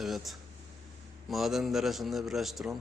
Evet. Maden Deresi'nde bir restoran.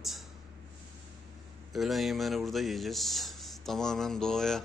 Öğlen yemeğini burada yiyeceğiz. Tamamen doğaya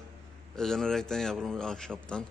özenerekten yapılmış ahşaptan.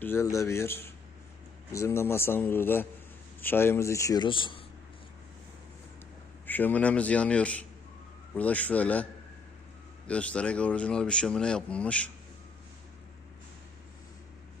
Güzel de bir yer. Bizim de masamız burada. Çayımızı içiyoruz. Şöminemiz yanıyor. Burada şöyle göstererek orijinal bir şömine yapılmış.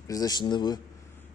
Biz de şimdi bu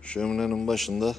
şöminenin başında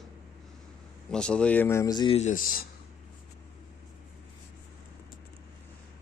masada yemeğimizi yiyeceğiz.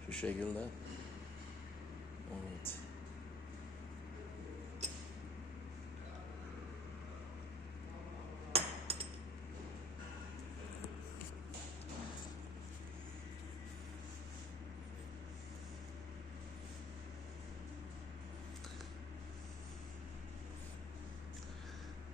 Şu şekilde. Evet.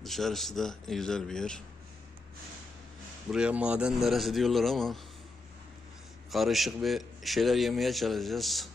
Dışarısı da güzel bir yer. Buraya maden deresi diyorlar ama karışık bir şeyler yemeye çalışacağız.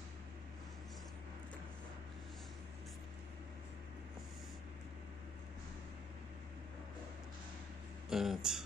Evet.